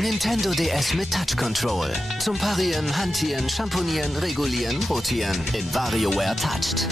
Nintendo DS mit Touch Control. Zum Parieren, Hantieren, Champonieren, Regulieren, Rotieren. In WarioWare Touched.